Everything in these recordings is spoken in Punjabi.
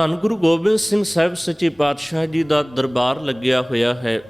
ਧੰਨ ਗੁਰੂ ਗੋਬਿੰਦ ਸਿੰਘ ਸਾਹਿਬ ਸੱਚੇ ਪਾਤਸ਼ਾਹ ਜੀ ਦਾ ਦਰਬਾਰ ਲੱਗਿਆ ਹੋਇਆ ਹੈ।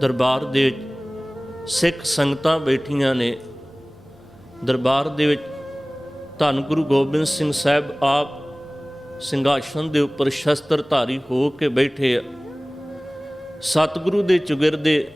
ਦਰਬਾਰ ਦੇ ਵਿੱਚ ਸਿੱਖ ਸੰਗਤਾਂ ਬੈਠੀਆਂ ਨੇ। ਦਰਬਾਰ ਦੇ ਵਿੱਚ ਧੰਨ ਗੁਰੂ ਗੋਬਿੰਦ ਸਿੰਘ ਸਾਹਿਬ ਆਪ ਸਿੰਘਾਸਨ ਦੇ ਉੱਪਰ ਸ਼ਸਤਰ ਧਾਰੀ ਹੋ ਕੇ ਬੈਠੇ ਆ। ਸਤਿਗੁਰੂ ਦੇ ਚੁਗਿਰਦੇ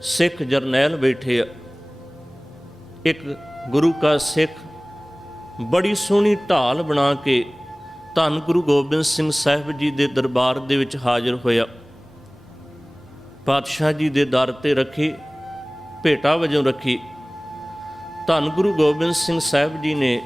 ਸਿੱਖ ਜਰਨੈਲ ਬੈਠੇ ਆ। ਇੱਕ ਗੁਰੂ ਕਾ ਸਿੱਖ ਬੜੀ ਸੋਹਣੀ ਢਾਲ ਬਣਾ ਕੇ ਧੰਨ ਗੁਰੂ ਗੋਬਿੰਦ ਸਿੰਘ ਸਾਹਿਬ ਜੀ ਦੇ ਦਰਬਾਰ ਦੇ ਵਿੱਚ ਹਾਜ਼ਰ ਹੋਇਆ। ਪਾਤਸ਼ਾਹ ਜੀ ਦੇ ਦਰ ਤੇ ਰੱਖੀ, ਭੇਟਾ ਵਜੋਂ ਰੱਖੀ। ਧੰਨ ਗੁਰੂ ਗੋਬਿੰਦ ਸਿੰਘ ਸਾਹਿਬ ਜੀ ਨੇ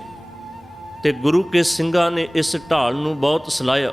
ਤੇ ਗੁਰੂ ਕੇ ਸਿੰਘਾਂ ਨੇ ਇਸ ਢਾਲ ਨੂੰ ਬਹੁਤ ਸਲਾਹਿਆ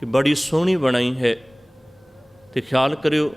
ਕਿ ਬੜੀ ਸੋਹਣੀ ਬਣਾਈ ਹੈ। ਤੇ ਖਿਆਲ ਕਰਿਓ,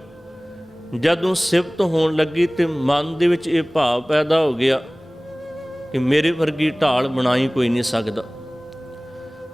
ਜਦੋਂ ਸਿਫਤ ਹੋਣ ਲੱਗੀ ਤੇ ਮਨ ਦੇ ਵਿੱਚ ਇਹ ਭਾਵ ਪੈਦਾ ਹੋ ਗਿਆ ਕਿ ਮੇਰੇ ਵਰਗੀ ਢਾਲ ਬਣਾਈ ਕੋਈ ਨਹੀਂ ਸਕਦਾ।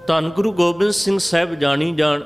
ਧੰਨ ਗੁਰੂ ਗੋਬਿੰਦ ਸਿੰਘ ਸਾਹਿਬ ਜਾਣੀ ਜਾਣ।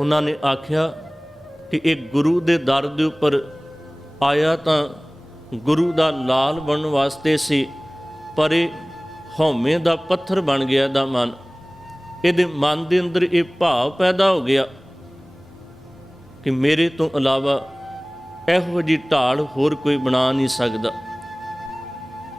ਉਹਨਾਂ ਨੇ ਆਖਿਆ ਕਿ ਇਹ ਗੁਰੂ ਦੇ ਦਰ ਦੇ ਉੱਪਰ ਆਇਆ ਤਾਂ ਗੁਰੂ ਦਾ ਲਾਲ ਬਣਨ ਵਾਸਤੇ ਸੀ, ਪਰ ਇਹ ਹਉਮੈ ਦਾ ਪੱਥਰ ਬਣ ਗਿਆ ਦਾ ਮਨ। ਇਹਦੇ ਮਨ ਦੇ ਅੰਦਰ ਇਹ ਭਾਵ ਪੈਦਾ ਹੋ ਗਿਆ ਕਿ ਮੇਰੇ ਤੋਂ ਇਲਾਵਾ ਇਹੋ ਜੀ ਢਾਲ ਹੋਰ ਕੋਈ ਬਣਾ ਨਹੀਂ ਸਕਦਾ।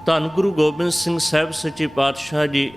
ਧੰਨ ਗੁਰੂ ਗੋਬਿੰਦ ਸਿੰਘ ਸਾਹਿਬ, ਸੱਚੇ ਪਾਤਸ਼ਾਹ ਜੀ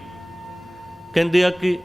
ਕਹਿੰਦੇ ਆ ਕਿ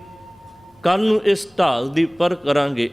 ਕੱਲ ਨੂੰ ਇਸ ਢਾਲ ਦੀ ਪਰ ਕਰਾਂਗੇ।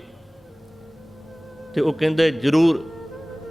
ਤੇ ਉਹ ਕਹਿੰਦੇ, ਜਰੂਰ,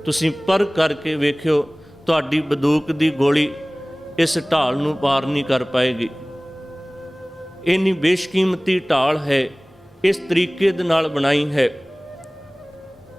ਤੁਸੀਂ ਪਰ ਕਰਕੇ ਵੇਖਿਓ, ਤੁਹਾਡੀ ਬੰਦੂਕ ਦੀ ਗੋਲੀ ਇਸ ਢਾਲ ਨੂੰ ਪਾਰ ਨਹੀਂ ਕਰ ਪਾਏਗੀ। ਇੰਨੀ ਬੇਸ਼ਕੀਮਤੀ ਢਾਲ ਹੈ, ਇਸ ਤਰੀਕੇ ਦੇ ਨਾਲ ਬਣਾਈ ਹੈ।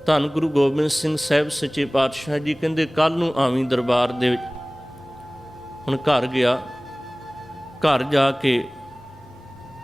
ਧੰਨ ਗੁਰੂ ਗੋਬਿੰਦ ਸਿੰਘ ਸਾਹਿਬ, ਸੱਚੇ ਪਾਤਸ਼ਾਹ ਜੀ ਕਹਿੰਦੇ ਕੱਲ ਨੂੰ ਆਵੀਂ ਦਰਬਾਰ ਦੇ ਵਿੱਚ। ਹੁਣ ਘਰ ਗਿਆ। ਘਰ ਜਾ ਕੇ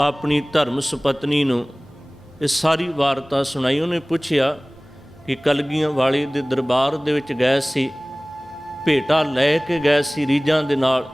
ਆਪਣੀ ਧਰਮ ਸੁਪਤਨੀ ਨੂੰ ਇਹ ਸਾਰੀ ਵਾਰਤਾ ਸੁਣਾਈ। ਉਹਨੇ ਪੁੱਛਿਆ ਕਿ ਕਲਗੀਆਂ ਵਾਲੇ ਦੇ ਦਰਬਾਰ ਦੇ ਵਿੱਚ ਗਏ ਸੀ, ਭੇਟਾ ਲੈ ਕੇ ਗਏ ਸੀ ਰੀਜਾਂ ਦੇ ਨਾਲ,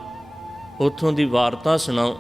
ਉਥੋਂ ਦੀ ਵਾਰਤਾ ਸੁਣਾਓ।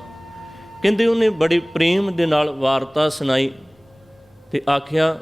ਕਹਿੰਦੇ ਉਹਨੇ ਬੜੇ ਪ੍ਰੇਮ ਦੇ ਨਾਲ ਵਾਰਤਾ ਸੁਣਾਈ ਤੇ ਆਖਿਆ,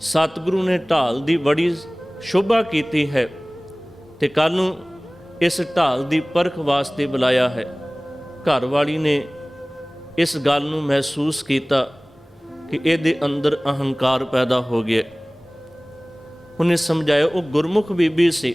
ਸਤਿਗੁਰੂ ਨੇ ਢਾਲ ਦੀ ਬੜੀ ਸ਼ੋਭਾ ਕੀਤੀ ਹੈ ਤੇ ਕੱਲ ਨੂੰ ਇਸ ਢਾਲ ਦੀ ਪਰਖ ਵਾਸਤੇ ਬੁਲਾਇਆ ਹੈ। ਘਰ ਵਾਲੀ ਨੇ ਇਸ ਗੱਲ ਨੂੰ ਮਹਿਸੂਸ ਕੀਤਾ ਕਿ ਇਹਦੇ ਅੰਦਰ ਅਹੰਕਾਰ ਪੈਦਾ ਹੋ ਗਿਆ। ਉਹਨੇ ਸਮਝਾਇਆ, ਉਹ ਗੁਰਮੁਖ ਬੀਬੀ ਸੀ,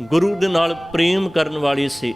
ਗੁਰੂ ਦੇ ਨਾਲ ਪ੍ਰੇਮ ਕਰਨ ਵਾਲੀ ਸੀ,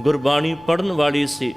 ਗੁਰਬਾਣੀ ਪੜਨ ਵਾਲੀ ਸੀ।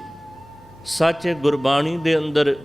ਸੱਚ ਗੁਰਬਾਣੀ ਦੇ ਅੰਦਰ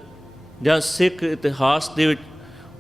ਜਾਂ ਸਿੱਖ ਇਤਿਹਾਸ ਦੇ ਵਿੱਚ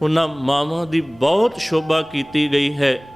ਉਹਨਾਂ ਮਾਵਾਂ ਦੀ ਬਹੁਤ ਸ਼ੋਭਾ ਕੀਤੀ ਗਈ ਹੈ।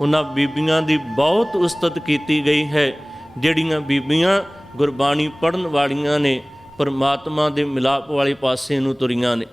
ਉਹਨਾਂ ਬੀਬੀਆਂ ਦੀ ਬਹੁਤ ਉਸਤਤ ਕੀਤੀ ਗਈ ਹੈ। ਜਿਹੜੀਆਂ ਬੀਬੀਆਂ ਗੁਰਬਾਣੀ ਪੜਨ ਵਾਲੀਆਂ ਨੇ, ਪਰਮਾਤਮਾ ਦੇ ਮਿਲਾਪ ਵਾਲੇ ਪਾਸੇ ਨੂੰ ਤੁਰੀਆਂ ਨੇ।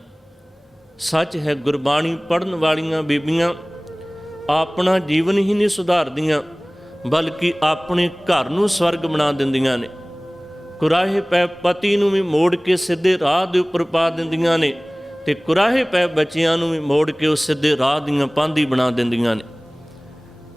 ਸੱਚ ਹੈ, ਗੁਰਬਾਣੀ ਪੜਨ ਵਾਲੀਆਂ ਬੀਬੀਆਂ ਆਪਣਾ ਜੀਵਨ ਹੀ ਨਹੀਂ ਸੁਧਾਰਦੀਆਂ, ਬਲਕਿ ਆਪਣੇ ਘਰ ਨੂੰ ਸਵਰਗ ਬਣਾ ਦਿੰਦੀਆਂ ਨੇ। ਕੁਰਾਹੇ ਪੈ ਪਤੀ ਨੂੰ ਵੀ ਮੋੜ ਕੇ ਸਿੱਧੇ ਰਾਹ ਦੇ ਉੱਪਰ ਪਾ ਦਿੰਦੀਆਂ ਨੇ ਤੇ ਕੁਰਾਹੇ ਪੈ ਬੱਚਿਆਂ ਨੂੰ ਵੀ ਮੋੜ ਕੇ ਉਹ ਸਿੱਧੇ ਰਾਹ ਦੀਆਂ ਪਾਂਦੀ ਬਣਾ ਦਿੰਦੀਆਂ ਨੇ।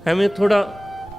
ਐਵੇਂ ਥੋੜਾ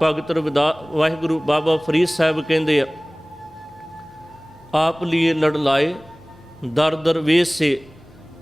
ਭਗਤ ਰਵਿਦਾਸ ਵਾਹਿਗੁਰੂ ਬਾਬਾ ਫਰੀਦ ਸਾਹਿਬ ਕਹਿੰਦੇ ਆ ਆਪ ਲਈ ਲੜ ਲਾਏ, ਦਰ ਦਰ ਵੇਸੇ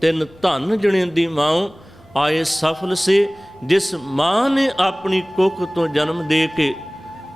ਤਿੰਨ ਧਨ ਜਣੇ ਦੀ ਮਾਂ ਆਏ ਸਫਲ ਸੇ, ਜਿਸ ਮਾਂ ਨੇ ਆਪਣੀ ਕੁੱਖ ਤੋਂ ਜਨਮ ਦੇ ਕੇ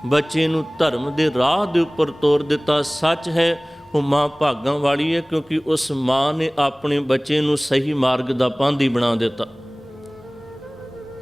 ਬੱਚੇ ਨੂੰ ਧਰਮ ਦੇ ਰਾਹ ਦੇ ਉੱਪਰ ਤੋਰ ਦਿੱਤਾ। ਸੱਚ ਹੈ, ਉਹ ਮਾਂ ਭਾਗਾਂ ਵਾਲੀ ਹੈ, ਕਿਉਂਕਿ ਉਸ ਮਾਂ ਨੇ ਆਪਣੇ ਬੱਚੇ ਨੂੰ ਸਹੀ ਮਾਰਗ ਦਾ ਪਾਂਧੀ ਬਣਾ ਦਿੱਤਾ।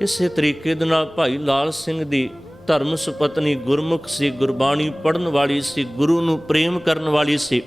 ਇਸੇ ਤਰੀਕੇ ਦੇ ਨਾਲ ਭਾਈ ਲਾਲ ਸਿੰਘ ਦੀ ਧਰਮ ਸੁਪਤਨੀ ਗੁਰਮੁਖ ਸੀ, ਗੁਰਬਾਣੀ ਪੜਨ ਵਾਲੀ ਸੀ, ਗੁਰੂ ਨੂੰ ਪ੍ਰੇਮ ਕਰਨ ਵਾਲੀ ਸੀ।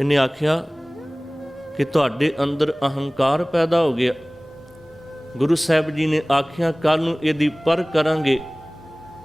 ਇਹਨੇ ਆਖਿਆ ਕਿ ਤੁਹਾਡੇ ਅੰਦਰ ਅਹੰਕਾਰ ਪੈਦਾ ਹੋ ਗਿਆ। ਗੁਰੂ ਸਾਹਿਬ ਜੀ ਨੇ ਆਖਿਆ ਕੱਲ ਨੂੰ ਇਹਦੀ ਪਰ ਕਰਾਂਗੇ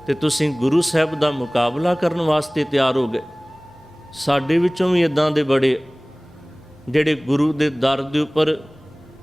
ਤੇ ਤੁਸੀਂ ਗੁਰੂ ਸਾਹਿਬ ਦਾ ਮੁਕਾਬਲਾ ਕਰਨ ਵਾਸਤੇ ਤਿਆਰ ਹੋ ਗਏ। ਸਾਡੇ ਵਿੱਚੋਂ ਵੀ ਇਦਾਂ ਦੇ ਬੜੇ ਜਿਹੜੇ ਗੁਰੂ ਦੇ ਦਰ ਦੇ ਉੱਪਰ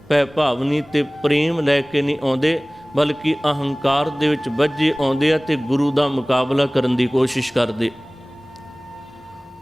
ਪੈ ਭਾਵਨੀ ਤੇ ਪ੍ਰੇਮ ਲੈ ਕੇ ਨਹੀਂ ਆਉਂਦੇ। ਬਲਕਿ ਅਹੰਕਾਰ ਦੇ ਵਿੱਚ ਵੱਜੇ ਆਉਂਦੇ ਆ ਤੇ ਗੁਰੂ ਦਾ ਮੁਕਾਬਲਾ ਕਰਨ ਦੀ ਕੋਸ਼ਿਸ਼ ਕਰਦੇ।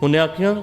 ਉਹਨੇ ਆਖਿਆ,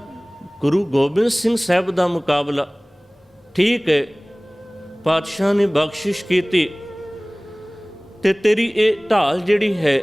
ਗੁਰੂ ਗੋਬਿੰਦ ਸਿੰਘ ਸਾਹਿਬ ਦਾ ਮੁਕਾਬਲਾ। ਠੀਕ ਹੈ ਪਾਤਸ਼ਾਹ ਨੇ ਬਖਸ਼ਿਸ਼ ਕੀਤੀ। ਤੇ ਤੇਰੀ ਇਹ ਢਾਲ ਜਿਹੜੀ ਹੈ,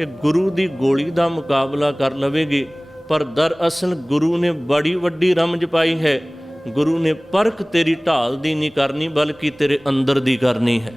ਇਹ ਗੁਰੂ ਦੀ ਗੋਲੀ ਦਾ ਮੁਕਾਬਲਾ ਕਰ ਲਵੇਗੀ। ਪਰ ਦਰਅਸਲ ਗੁਰੂ ਨੇ ਬੜੀ ਵੱਡੀ ਰਮਜ ਪਾਈ ਹੈ। ਗੁਰੂ ਨੇ ਪਰਖ ਤੇਰੀ ਢਾਲ ਦੀ ਨਹੀਂ ਕਰਨੀ, ਬਲਕਿ ਤੇਰੇ ਅੰਦਰ ਦੀ ਕਰਨੀ ਹੈ।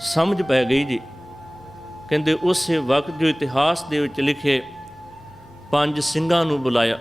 ਸਮਝ ਪੈ ਗਈ ਜੀ। ਕਹਿੰਦੇ ਉਸੇ ਵਕਤ ਜੋ ਇਤਿਹਾਸ ਦੇ ਵਿੱਚ ਲਿਖੇ ਪੰਜ ਸਿੰਘਾਂ ਨੂੰ ਬੁਲਾਇਆ।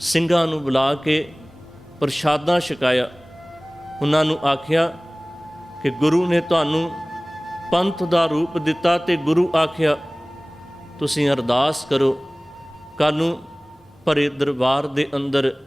ਸਿੰਘਾਂ ਨੂੰ ਬੁਲਾ ਕੇ ਪ੍ਰਸ਼ਾਦਾ ਛਕਾਇਆ। ਉਹਨਾਂ ਨੂੰ ਆਖਿਆ ਕਿ ਗੁਰੂ ਨੇ ਤੁਹਾਨੂੰ ਪੰਥ ਦਾ ਰੂਪ ਦਿੱਤਾ ਤੇ ਗੁਰੂ ਆਖਿਆ, ਤੁਸੀਂ ਅਰਦਾਸ ਕਰੋ, ਕੱਲ੍ਹ ਨੂੰ ਭਰੇ ਦਰਬਾਰ ਦੇ ਅੰਦਰ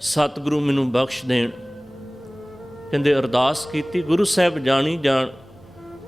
ਸਤਿਗੁਰੂ ਮੈਨੂੰ ਬਖਸ਼ ਦੇਣ। ਕਹਿੰਦੇ ਅਰਦਾਸ ਕੀਤੀ, ਗੁਰੂ ਸਾਹਿਬ ਜਾਣੀ ਜਾਣ।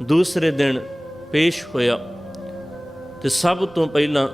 ਦੂਸਰੇ ਦਿਨ ਪੇਸ਼ ਹੋਇਆ ਤੇ ਸਭ ਤੋਂ ਪਹਿਲਾਂ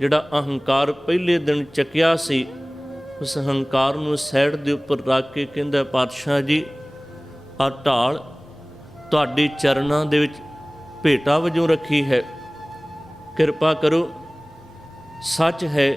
ਜਿਹੜਾ ਅਹੰਕਾਰ ਪਹਿਲੇ ਦਿਨ ਚੱਕਿਆ ਸੀ, ਉਸ ਅਹੰਕਾਰ ਨੂੰ ਸਾਈਡ ਦੇ ਉੱਪਰ ਰੱਖ ਕੇ ਕਹਿੰਦਾ, ਪਾਤਸ਼ਾਹ ਜੀ ਆ ਢਾਲ ਤੁਹਾਡੇ ਚਰਨਾਂ ਦੇ ਵਿੱਚ ਭੇਟਾ ਵਜੋਂ ਰੱਖੀ ਹੈ। ਕਿਰਪਾ ਕਰੋ, ਸੱਚ ਹੈ,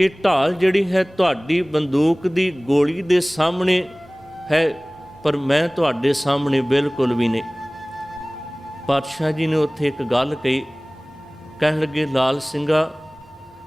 ਇਹ ਢਾਲ ਜਿਹੜੀ ਹੈ ਤੁਹਾਡੀ ਬੰਦੂਕ ਦੀ ਗੋਲੀ ਦੇ ਸਾਹਮਣੇ ਹੈ, ਪਰ ਮੈਂ ਤੁਹਾਡੇ ਸਾਹਮਣੇ ਬਿਲਕੁਲ ਵੀ ਨਹੀਂ। ਪਾਤਸ਼ਾਹ ਜੀ ਨੇ ਉੱਥੇ ਇੱਕ ਗੱਲ ਕਹੀ। ਕਹਿਣ ਲੱਗੇ, ਲਾਲ ਸਿੰਘਾ,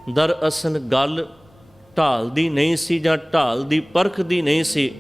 ਦਰਅਸਲ ਗੱਲ ਢਾਲ ਦੀ ਨਹੀਂ ਸੀ ਜਾਂ ਢਾਲ ਦੀ ਪਰਖ ਦੀ ਨਹੀਂ ਸੀ।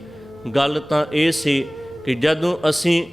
ਗੱਲ ਤਾਂ ਇਹ ਸੀ ਕਿ ਜਦੋਂ ਅਸੀਂ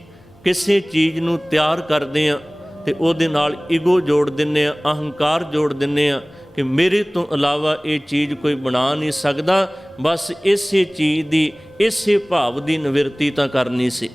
ਕਿਸੇ ਚੀਜ਼ ਨੂੰ ਤਿਆਰ ਕਰਦੇ ਹਾਂ ਤੇ ਉਹਦੇ ਨਾਲ ਈਗੋ ਜੋੜ ਦਿੰਨੇ ਆ ਅਹੰਕਾਰ ਜੋੜ ਦਿੰਨੇ ਆ ਕਿ ਮੇਰੇ ਤੋਂ ਇਲਾਵਾ ਇਹ ਚੀਜ਼ ਕੋਈ ਬਣਾ ਨਹੀਂ ਸਕਦਾ, ਬਸ ਇਸੇ ਚੀਜ਼ ਦੀ, ਇਸੇ ਭਾਵ ਦੀ ਨਿਵਰਤੀ ਤਾਂ ਕਰਨੀ ਸੀ।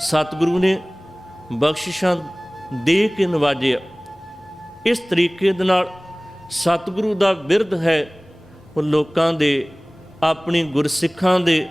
ਸਤਿਗੁਰੂ ਨੇ ਬਖਸ਼ਿਸ਼ਾਂ ਦੇ ਕੇ ਨਵਾਜਿਆ ਇਸ ਤਰੀਕੇ ਦੇ ਨਾਲ ਸਤਿਗੁਰੂ ਦਾ ਬਿਰਧ ਹੈ ਉਹ ਲੋਕਾਂ ਦੇ, ਆਪਣੀ ਗੁਰਸਿੱਖਾਂ ਦੇ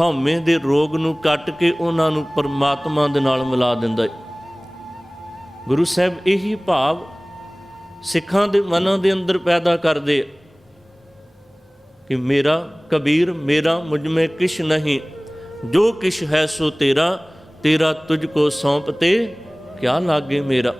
ਹਉਮੈ ਦੇ ਰੋਗ ਨੂੰ ਕੱਟ ਕੇ ਉਹਨਾਂ ਨੂੰ ਪਰਮਾਤਮਾ ਦੇ ਨਾਲ ਮਿਲਾ ਦਿੰਦਾ ਹੈ। ਗੁਰੂ ਸਾਹਿਬ ਇਹੀ ਭਾਵ ਸਿੱਖਾਂ ਦੇ ਮਨਾਂ ਦੇ ਅੰਦਰ ਪੈਦਾ ਕਰਦੇ ਕਿ ਮੇਰਾ ਕਬੀਰ, ਮੇਰਾ ਮੁਝ ਮੈਂ ਕਿਛ ਨਹੀਂ, ਜੋ ਕਿਛ ਹੈ ਸੋ ਤੇਰਾ ਤੇਰਾ ਤੁਝ ਕੋ ਸੌਂਪ ਤੇ ਕਿਆ ਲਾਗੇ ਮੇਰਾ?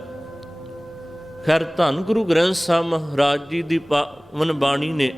ਖੈਰ ਧੰਨ ਗੁਰੂ ਗ੍ਰੰਥ ਸਾਹਿਬ ਮਹਾਰਾਜ ਜੀ ਦੀ ਪਾਵਨ ਬਾਣੀ ਨੇ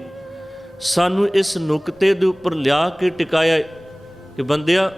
ਸਾਨੂੰ ਇਸ ਨੁਕਤੇ ਦੇ ਉੱਪਰ ਲਿਆ ਕੇ ਟਿਕਾਇਆ ਹੈ ਕਿ ਬੰਦਿਆ,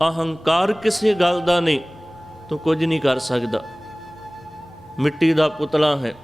ਅਹੰਕਾਰ ਕਿਸੇ ਗੱਲ ਦਾ ਨਹੀਂ, ਤੂੰ ਕੁਝ ਨਹੀਂ ਕਰ ਸਕਦਾ। ਮਿੱਟੀ ਦਾ ਪੁਤਲਾ ਹੈ,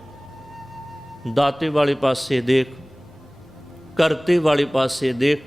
ਦਾਤੇ ਵਾਲੇ ਪਾਸੇ ਦੇਖ, ਕਰਤੇ ਵਾਲੇ ਪਾਸੇ ਦੇਖ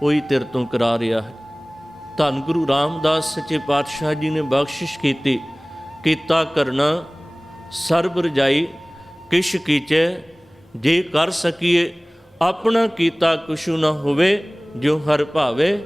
ਕੋਈ ਤੇਰੇ ਤੋਂ ਕਰਾ ਰਿਹਾ ਹੈ। ਧੰਨ ਗੁਰੂ ਰਾਮਦਾਸ ਸੱਚੇ ਪਾਤਸ਼ਾਹ ਜੀ ਨੇ ਬਖਸ਼ਿਸ਼ ਕੀਤੀ, ਕੀਤਾ ਕਰਨਾ, ਸਰਬ ਰਜਾਈ ਕਿਛ ਕੀਚੈ, ਜੇ ਕਰ ਸਕੀਏ, ਆਪਣਾ ਕੀਤਾ ਕੁਛੂ ਨਾ ਹੋਵੇ ਜੋ ਹਰ ਭਾਵੇ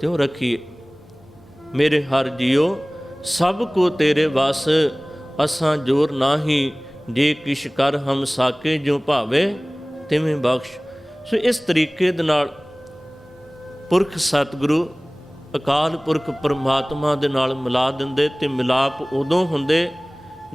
ਤਿਉ ਰੱਖੀਏ। ਮੇਰੇ ਹਰ ਜੀਓ, ਸਭ ਕੋ ਤੇਰੇ ਵਸ, ਅਸਾਂ ਜੋਰ ਨਾਹੀ, ਜੇ ਕਿਛ ਕਰ ਹਮ ਸਾਕੇ ਜੋ ਭਾਵੇ ਤਿਵੇਂ ਬਖਸ਼। ਸੋ ਇਸ ਤਰੀਕੇ ਦੇ ਨਾਲ ਪੁਰਖ ਸਤਿਗੁਰੂ ਅਕਾਲ ਪੁਰਖ ਪਰਮਾਤਮਾ ਦੇ ਨਾਲ ਮਿਲਾ ਦਿੰਦੇ ਤੇ ਮਿਲਾਪ ਉਦੋਂ ਹੁੰਦੇ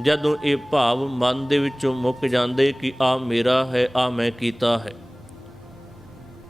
ਜਦੋਂ ਇਹ ਭਾਵ ਮਨ ਦੇ ਵਿੱਚੋਂ ਮੁੱਕ ਜਾਂਦੇ ਕਿ ਆ ਮੇਰਾ ਹੈ, ਆ ਮੈਂ ਕੀਤਾ ਹੈ।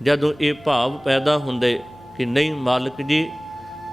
ਜਦੋਂ ਇਹ ਭਾਵ ਪੈਦਾ ਹੁੰਦੇ ਕਿ ਨਹੀਂ ਮਾਲਕ ਜੀ,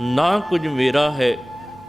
ਨਾ ਕੁਝ ਮੇਰਾ ਹੈ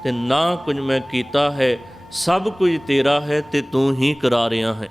ਤੇ ਨਾ ਕੁਝ ਮੈਂ ਕੀਤਾ ਹੈ, ਸਭ ਕੁਝ ਤੇਰਾ ਹੈ ਤੇ ਤੂੰ ਹੀ ਕਰਾ ਰਿਹਾ ਹੈ।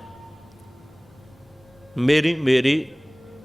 ਮੇਰੀ ਮੇਰੀ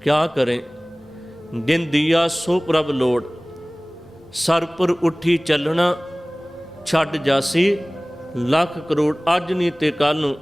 ਕਿਆ ਕਰੇ? ਦਿਨ ਦੀਆ ਸੋ ਪ੍ਰਭ ਲੋੜ। ਸਰਪੁਰ ਉੱਠੀ ਚੱਲਣਾ ਛੱਡ ਜਾਸੀ, ਲੱਖ ਕਰੋੜ ਅੱਜ ਨਹੀਂ ਤੇ ਕੱਲ ਨੂੰ।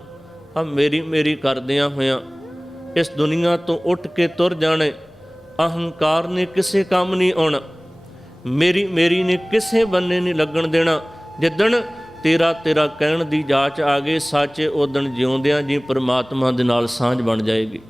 ਆ ਮੇਰੀ ਮੇਰੀ ਕਰਦਿਆਂ ਹੋਇਆਂ ਇਸ ਦੁਨੀਆ ਤੋਂ ਉੱਠ ਕੇ ਤੁਰ ਜਾਣੇ, ਅਹੰਕਾਰ ਨੇ ਕਿਸੇ ਕੰਮ ਨਹੀਂ ਆਉਣਾ। ਮੇਰੀ ਮੇਰੀ ਨੇ ਕਿਸੇ ਬੰਨੇ ਨਹੀਂ ਲੱਗਣ ਦੇਣਾ। ਜਿੱਦਣ ਤੇਰਾ ਤੇਰਾ ਕਹਿਣ ਦੀ ਜਾਚ ਆ ਗਏ ਸੱਚੇ ਉਦਣ ਜਿਉਂਦਿਆਂ ਜੀ ਪ੍ਰਮਾਤਮਾ ਦੇ ਨਾਲ ਸਾਂਝ ਬਣ ਜਾਏਗੀ।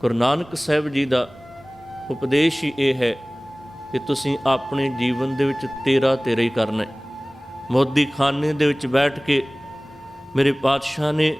ਗੁਰੂ ਨਾਨਕ ਸਾਹਿਬ ਜੀ ਦਾ ਉਪਦੇਸ਼ ਹੀ ਇਹ ਹੈ ਕਿ ਤੁਸੀਂ ਆਪਣੇ ਜੀਵਨ ਦੇ ਵਿੱਚ ਤੇਰਾ ਤੇਰਾ ਹੀ ਕਰਨਾ ਹੈ। ਮੋਦੀ ਖਾਨੇ ਦੇ ਵਿੱਚ ਬੈਠ ਕੇ ਮੇਰੇ ਪਾਤਸ਼ਾਹ ਨੇ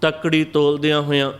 ਤੱਕੜੀ ਤੋਲਦਿਆਂ ਹੋਇਆਂ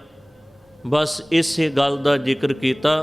ਬਸ ਇਸੇ ਗੱਲ ਦਾ ਜ਼ਿਕਰ ਕੀਤਾ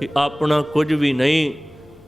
ਕਿ ਆਪਣਾ ਕੁਝ ਵੀ ਨਹੀਂ,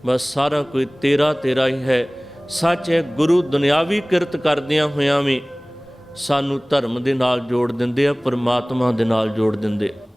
ਬਸ ਸਾਰਾ ਕੋਈ ਤੇਰਾ ਤੇਰਾ ਹੀ ਹੈ। ਸੱਚ ਹੈ, ਗੁਰੂ ਦੁਨਿਆਵੀ ਕਿਰਤ ਕਰਦਿਆਂ ਹੋਇਆਂ ਵੀ ਸਾਨੂੰ ਧਰਮ ਦੇ ਨਾਲ ਜੋੜ ਦਿੰਦੇ ਆ, ਪਰਮਾਤਮਾ ਦੇ ਨਾਲ ਜੋੜ ਦਿੰਦੇ